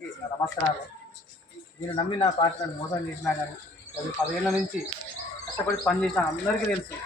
నమస్కారాలు. నేను నమ్మి నా పార్టీ నన్ను మోసం చేసినా కానీ అది పదేళ్ళ నుంచి కష్టపడి పని చేసిన అందరికీ తెలుసు.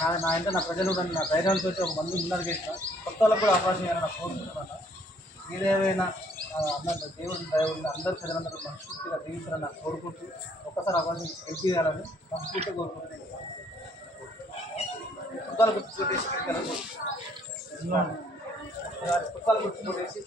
నా నా ఇంట్లో నా ప్రజలు కూడా నా ధైర్యంతో ఒక మంది ముందర చేసిన కొత్త వాళ్ళకు కూడా అవకాశం ఇవ్వాలని నా కోరుకుంటున్నాను ఏదేమైనా అందరూ దేవుడి దైవుడిని అందరూ ప్రజలందరూ మనస్ఫూర్తిగా జీవించాలని నాకు కోరుకుంటూ ఒక్కసారి అవకాశం హెల్ప్ చేయాలని మనస్ఫూర్తిగా కోరుకుంటున్నాను. కొత్త వాళ్ళకు గుర్తు కొత్త గుర్తు వేసి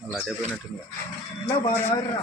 நல்லா டெபிள் நட்டுங்க என்ன பாரு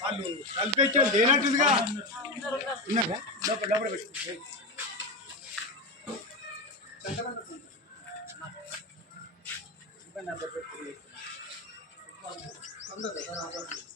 వాళ్ళు కలిపెట్టారు లేనట్టుగా ఉన్నారా లోపల లోపల పెట్టు ఒక్కసారి